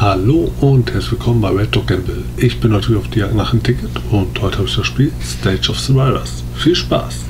Hallo und herzlich willkommen bei Red Dog Gamble. Ich bin natürlich auf die Jagd nach einem Ticket und heute habe ich das Spiel Stage of Survivors. Viel Spaß!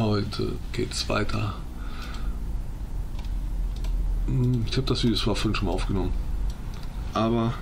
Heute geht's weiter. Hm, Ich habe das Video zwar vorhin schon mal aufgenommen, aber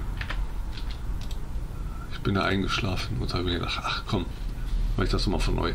ich bin da eingeschlafen und habe mir gedacht, ach komm, mach ich das nochmal von neu.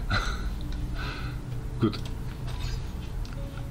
Gut.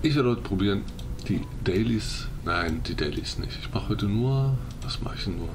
Ich werde heute probieren, die Dailies, nein, die Dailies nicht. Ich mache heute nur, was mache ich denn nur?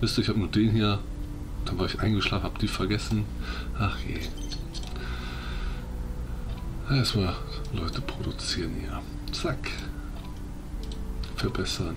Wisst ihr, ich habe nur den hier, dann war ich eingeschlafen, habe die vergessen. Ach je. Erstmal Leute produzieren hier. Zack. Verbessern.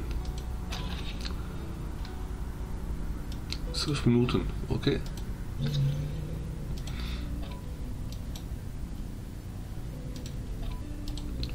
Zwölf Minuten, okay.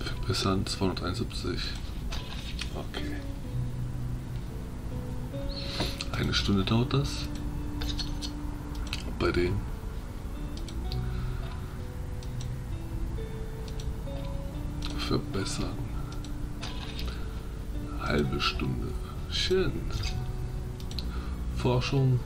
Verbessern 271. Okay. Eine Stunde dauert das. Bei denen. Verbessern. Halbe Stunde. Schön. Forschung.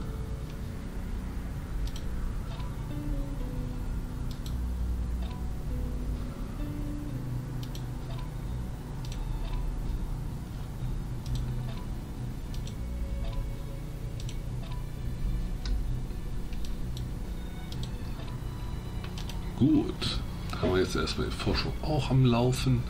Forschung auch am Laufen.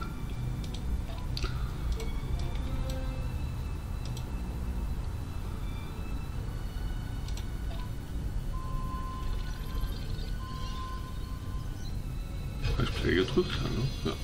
Habe ich Play gedrückt? Hallo?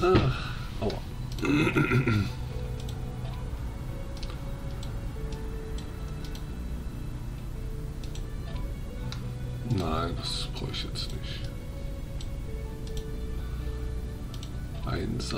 Ja. Ach, aua.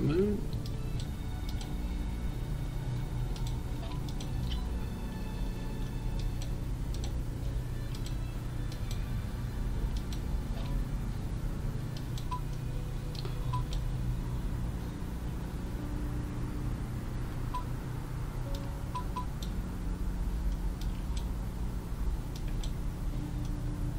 moon?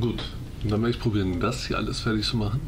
Gut, dann werde ich probieren, das hier alles fertig zu machen.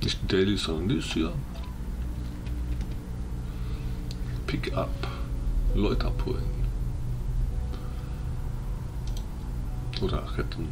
Nicht Daily, sondern dies hier. Pick up. Leute abholen. Oder retten.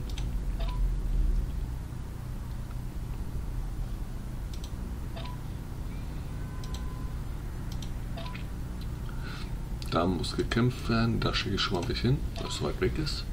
Da muss gekämpft werden. Da schicke ich schon mal hin, weil es so weit weg ist.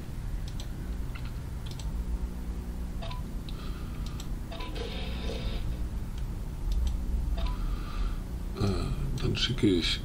Schicke ich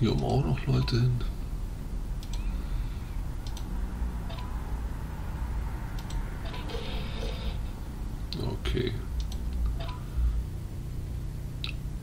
hier oben auch noch Leute hin. Okay.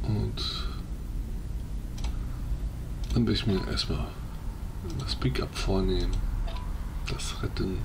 Und dann will ich mir erstmal das Pickup vornehmen, das Retten.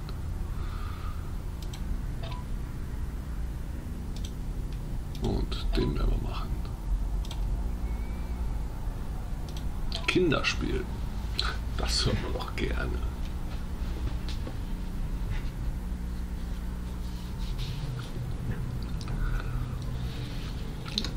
Und den werden wir machen. Kinderspiel. Das hört man doch gerne.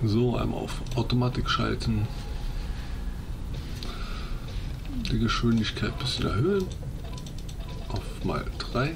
So, einmal auf Automatik schalten. Die Geschwindigkeit ein bisschen erhöhen. Auf mal 3.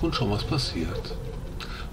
Und schauen, was passiert.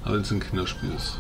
Aber wenn es ein Kinderspiel ist,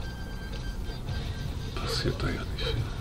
passiert da ja nicht viel.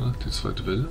Die zweite Welle.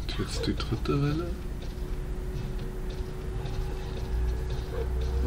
Und jetzt die dritte Welle.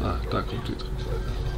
Ah, da kommt die dritte Welle.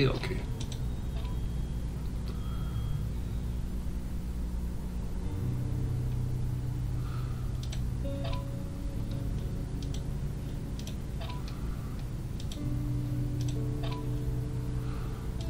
Okay, okay.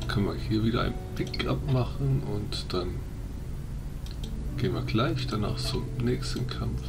Können wir hier wieder ein Pickup machen und dann gehen wir gleich danach zum nächsten Kampf.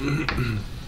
嗯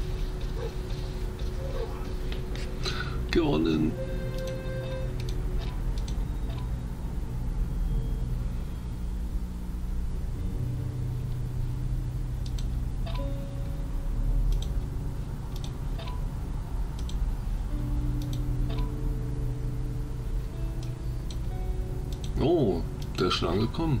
Oh, der ist schon angekommen.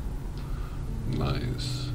Nice.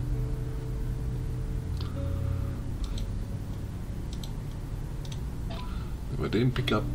Über den Pickup.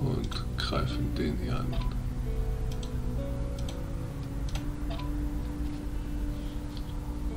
Und greifen den hier an.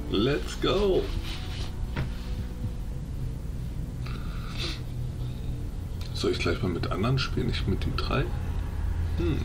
Let's go! Soll ich gleich mal mit anderen spielen, nicht mit den drei? Hm.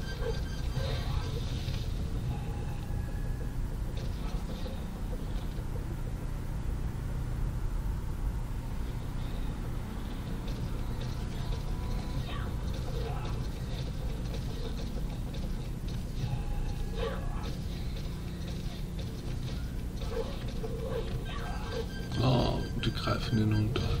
Die greifen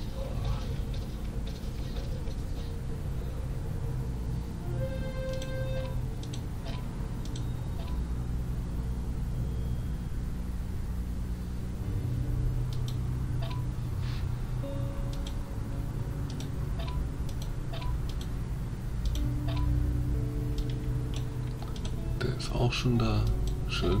auch schon da. Schön.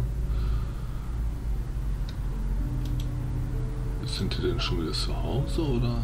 Sind die denn schon wieder zu Hause oder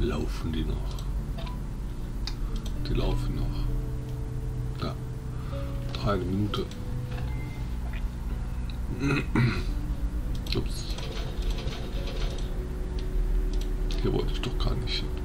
laufen die noch? Die laufen noch. Da. Drei Minute. Ups. Hier wollte ich doch gar nicht hin.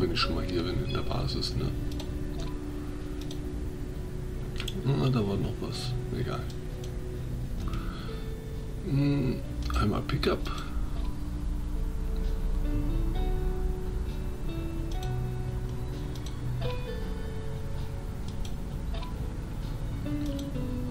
Wenn ich schon mal hier bin in der Basis, ne? Na, da war noch was. Egal. Hm, Einmal Pickup.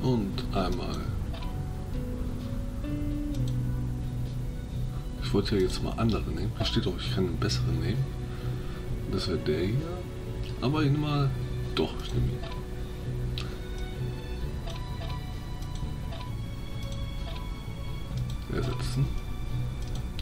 Und einmal. Ich wollte ja jetzt mal andere nehmen. Da steht doch, ich kann einen besseren nehmen. Das wäre der hier. Aber ich nehme mal. Doch, ich nehme ihn. Ersetzen.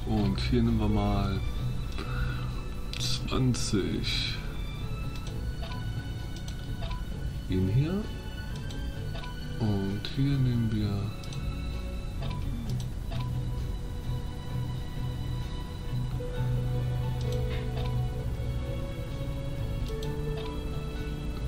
Und hier nehmen wir mal 20. Ihn hier. Und hier nehmen wir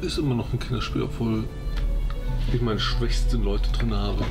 ist immer noch ein Kinderspiel, obwohl ich meine schwächsten Leute drin habe.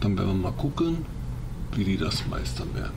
Dann werden wir mal gucken, wie die das meistern werden.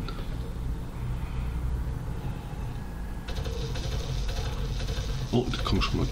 Oh, da kommt schon mal,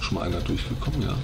schon mal einer durchgekommen, ja.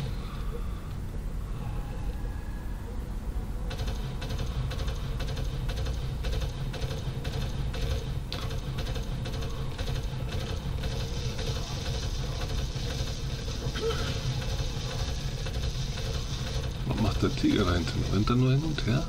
Was macht der Tiger da hinten? Rennt er nur hin und her?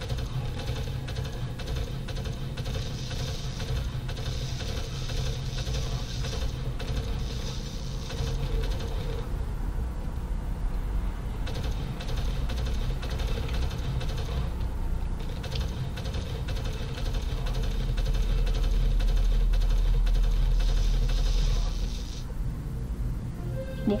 Oh,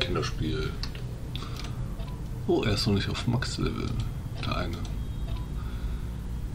Kinderspiel. Oh, er ist noch nicht auf Max-Level. Der eine.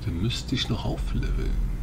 Den müsste ich noch aufleveln.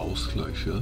Ausgleich, ja?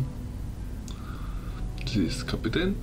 Sie ist Kapitän.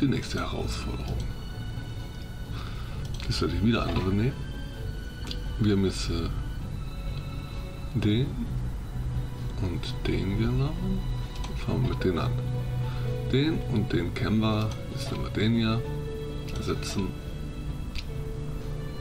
Die nächste Herausforderung. Das werde ich wieder andere nehmen. Wir haben jetzt äh, den und den genommen. Fangen wir mit denen an. Den und den kennen wir. Jetzt nehmen wir den hier. Ersetzen.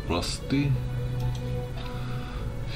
Rusty.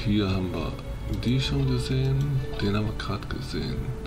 Hier haben wir die schon gesehen. Den haben wir gerade gesehen.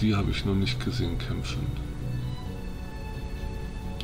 Die habe ich noch nicht gesehen kämpfen.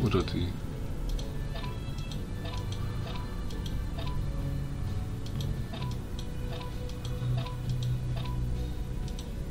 Oder die.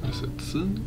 Ersetzen.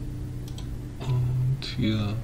Und hier.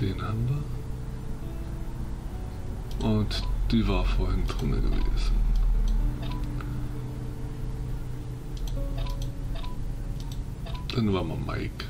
Den haben wir. Und die war vorhin drin gewesen. Dann war mal Mike.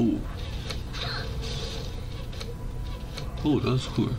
Oh. Oh, das ist cool.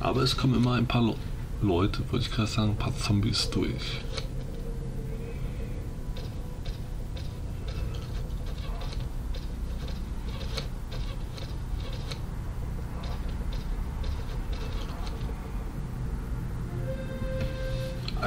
Aber es kommen immer ein paar Le Leute, wollte ich gerade sagen, ein paar Zombies durch.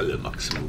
Alle Maximum.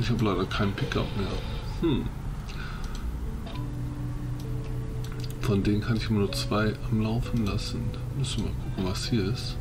Ich habe leider keinen Pickup mehr. Hm. Von denen kann ich immer nur zwei am Laufen lassen. Müssen wir mal gucken, was hier ist.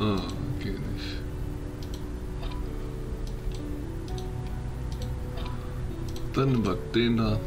Ah, geht nicht. Dann nehmen wir den da.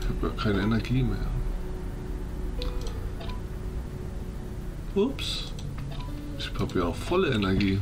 Ich habe ja keine Energie mehr. Ups. Ich habe ja auch volle Energie.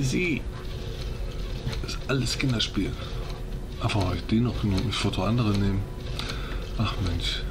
Easy. Das ist alles Kinderspiel. Einfach habe ich den noch genommen. Ich wollte andere nehmen. Ach Mensch.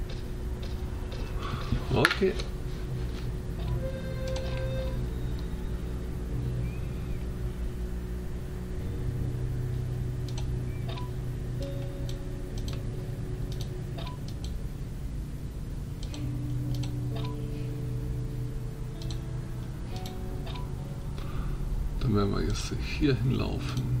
Werden wir jetzt hier hinlaufen.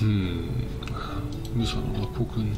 Hm. Müssen wir noch gucken.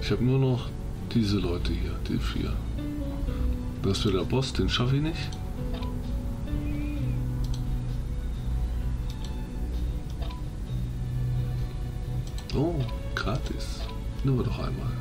Ich habe nur noch diese Leute hier, die vier. Das wird der Boss, den schaffe ich nicht. Oh, gratis. Wir doch einmal.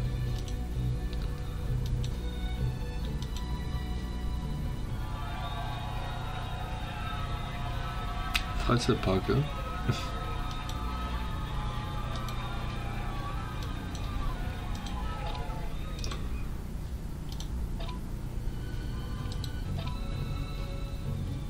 Freizeitpark, ja?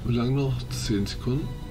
Wie lange noch? 10 Sekunden.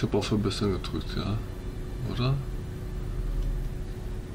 Ich habe auf Verbessern gedrückt, ja. Oder?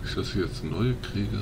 Ich dass ich jetzt neue kriege.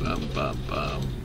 Bam, bam, bam.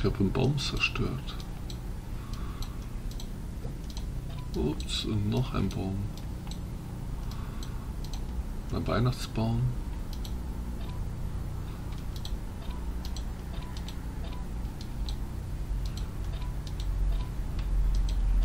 Ich habe einen Baum zerstört. Ups, und noch ein Baum. Ein Weihnachtsbaum.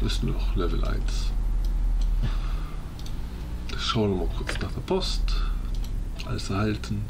Ist noch Level 1. Schauen wir mal kurz nach der Post. Alles erhalten.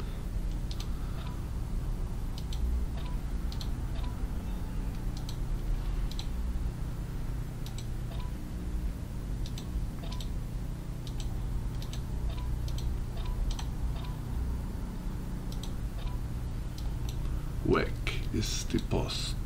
Weg ist die Post.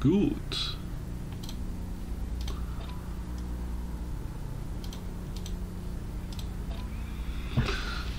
Gut.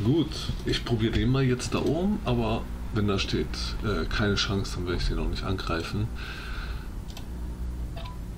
Gut, ich probiere den mal jetzt da oben, aber wenn da steht äh, keine Chance, dann werde ich den auch nicht angreifen.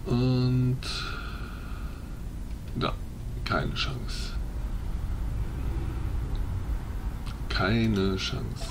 Und keine Chance. Keine Chance.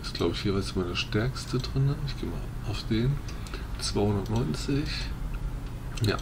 Ist glaube ich jeweils mal der stärkste drin. Ich gehe mal auf den. 290. Ja,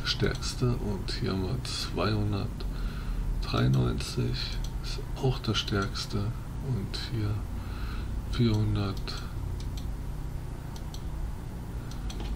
der stärkste. Und hier haben wir 293. Ist auch der stärkste. Und hier 400.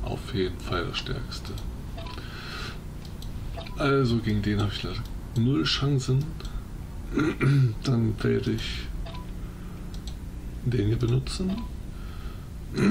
Auf jeden Fall der stärkste. Also gegen den habe ich leider null Chancen. Dann werde ich den hier benutzen.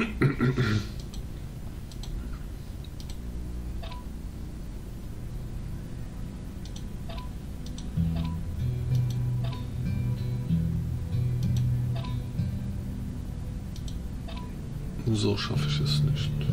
So schaffe ich es nicht.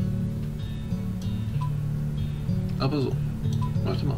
Aber so. Warte mal.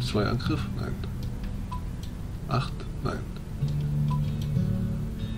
Zwei Angriff? Nein. Acht? Nein.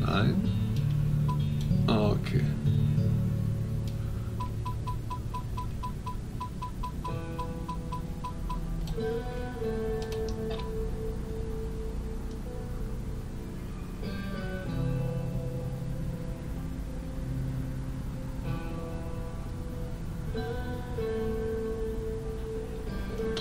Nein. Okay.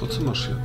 Trotzdem marschieren.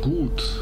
Gut.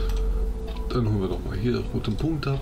Dann holen wir doch mal hier roten Punkt ab.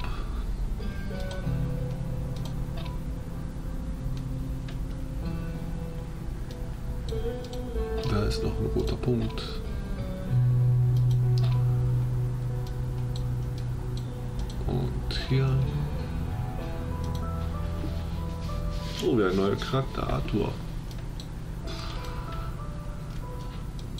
Charakter, Arthur.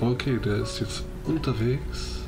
Okay, der ist jetzt unterwegs.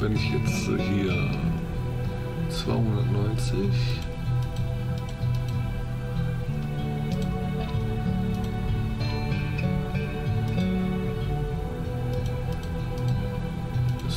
wenn ich jetzt äh, hier 290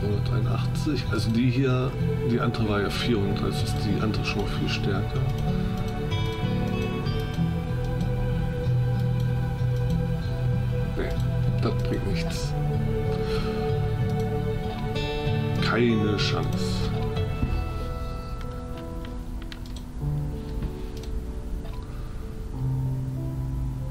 281, also die hier, die andere war ja 400, also ist die andere schon mal viel stärker.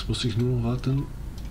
Jetzt muss ich nur warten,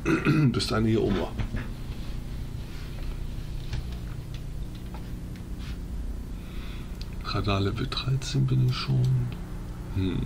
bis deine hier oben war. Radar Level 13 bin ich schon. Hm.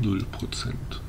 Null Prozent.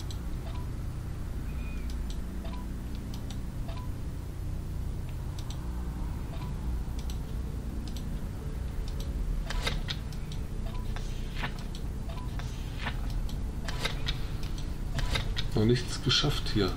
Noch nichts geschafft hier.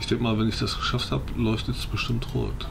Ich denke mal, wenn ich das geschafft habe, leuchtet es bestimmt rot.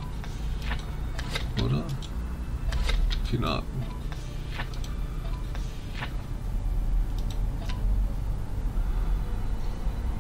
Oder? Keine.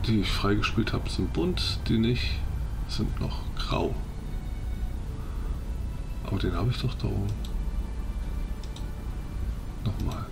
Die ich freigespielt habe, sind bunt, die nicht, sind noch grau. Aber den habe ich doch da oben. Nochmal.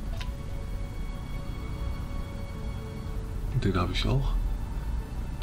Den habe ich auch.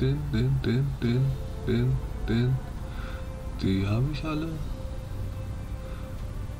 Den, den, den, den, den, den. Die habe ich alle.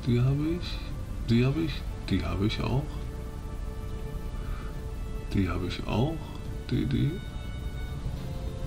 Die habe ich. Die habe ich. Die habe ich auch. Die habe ich auch. Die, die.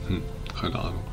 Hm, keine Ahnung.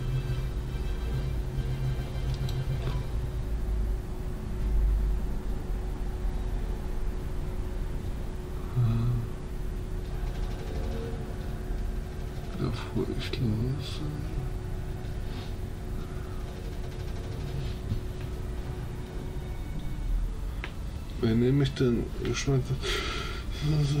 Wen nehme ich denn? So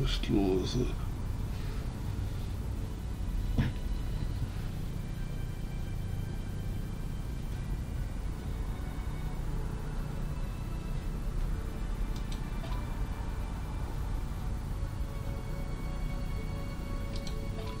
furchtlose.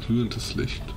glühendes Licht.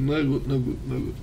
Na gut, na gut, na gut.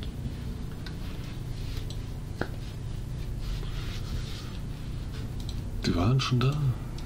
Die waren schon da.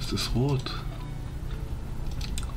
Es ist rot.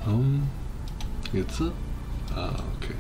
Um, jetzt? Ah, okay.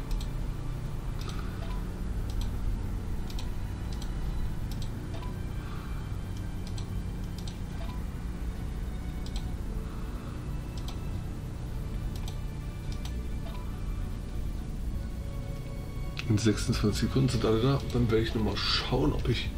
In 26 Sekunden sind alle da. Dann werde ich nochmal schauen, ob ich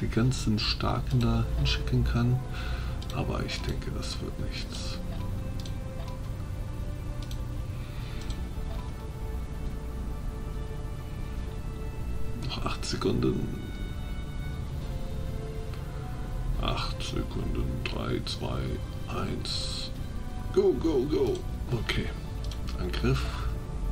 die ganzen Starken da hinschicken kann. Aber ich denke, das wird nichts. Noch 8 Sekunden. 8 Sekunden. 3, 2, 1. Go, go, go. Okay. Angriff.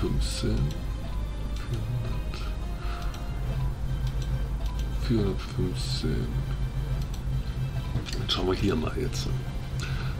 Fünfzehn. Vierhundert. Vierhundertfünfzehn. Dann schauen wir hier mal jetzt.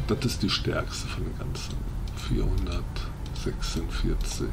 Das ist die stärkste von den ganzen. 446.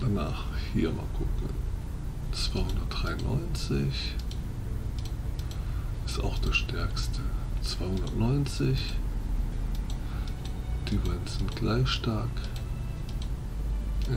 Danach hier mal gucken. 293 ist auch der stärkste. 290. Die beiden sind gleich stark. Ja.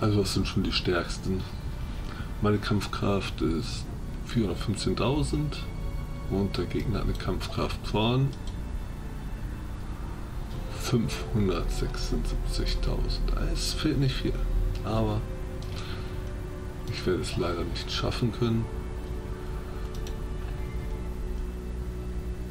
Also was sind schon die stärksten? Meine Kampfkraft ist 415.000 und der Gegner eine Kampfkraft von 576.000. Es fehlt nicht viel, aber ich werde es leider nicht schaffen können.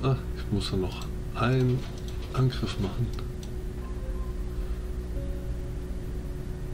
Ah, ich muss ja noch einen Angriff machen.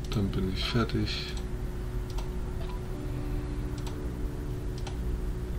Dann bin ich fertig.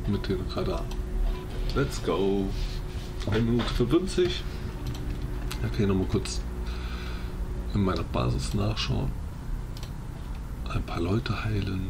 Mit dem Radar. Let's go. 1 Minute 50. Okay, nochmal kurz in meiner Basis nachschauen. Ein paar Leute heilen.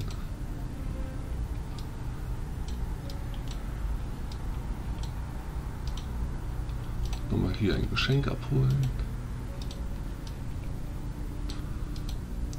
Nochmal hier ein Geschenk abholen.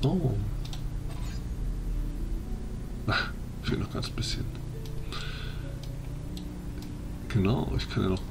Oh. Ach, fehlt noch ganz bisschen. Genau, ich kann ja noch.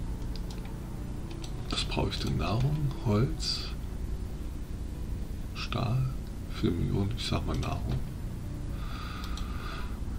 Was brauche ich denn? Nahrung, Holz, Stahl, 4 Millionen, ich sag mal Nahrung.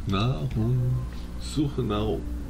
Nahrung, suche Nahrung.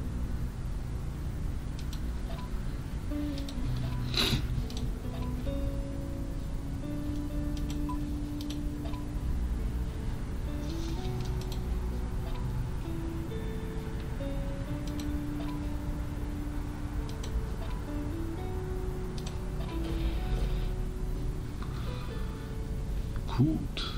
Gut.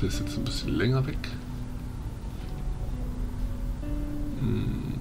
Der ist jetzt ein bisschen länger weg. Hm.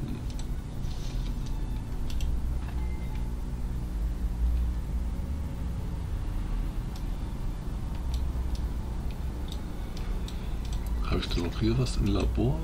Habe ich denn noch hier was im Labor?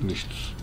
Nichts.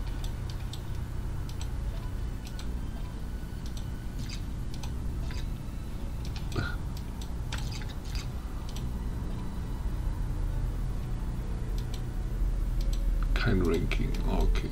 Kein Ranking, okay.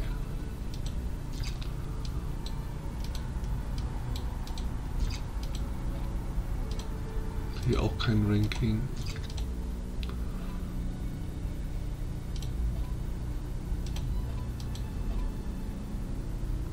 Hier auch kein Ranking.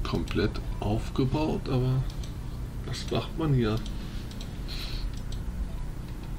Komplett aufgebaut, aber was macht man hier?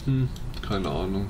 Hm, keine Ahnung.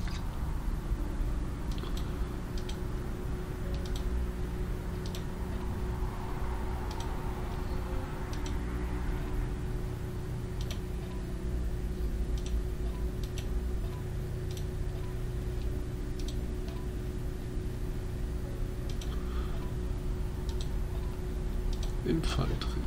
Infanterie.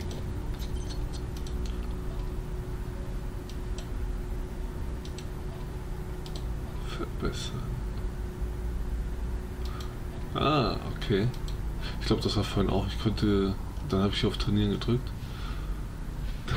Verbessern. Ah, okay. Vorhin auch. Ich könnte. Dann habe ich auf Trainieren gedrückt.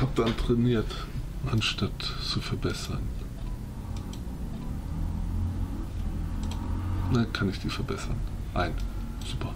Hab dann trainiert, anstatt zu verbessern. Na, kann ich die verbessern. Ein. Super.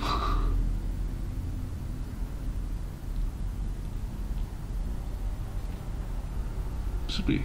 Supi.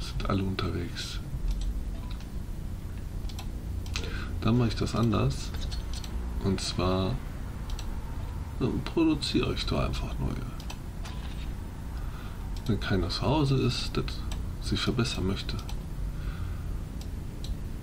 Sind alle unterwegs. Dann mache ich das anders. Und zwar produziere ich da einfach neue. Wenn keiner zu Hause ist, das sich verbessern möchte,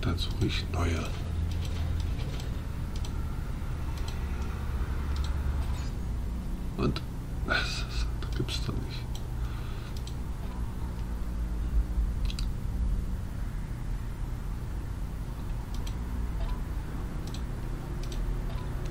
dann suche ich neue. Und das, das gibt's doch nicht.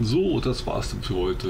So, das war's dann für heute.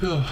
Ja.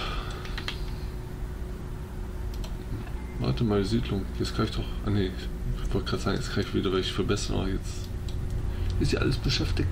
Warte mal, Siedlung. Jetzt kann ich doch. Ah ne, ich wollte gerade sagen, jetzt kann ich wieder welche verbessern, aber jetzt ist ja alles beschäftigt.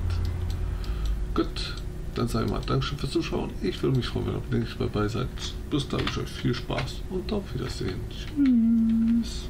Gut, dann sage ich mal Dankeschön fürs Zuschauen. Ich würde mich freuen, wenn ihr nicht dabei seid. Bis dann, wünsche euch viel Spaß und auf Wiedersehen. Tschüss.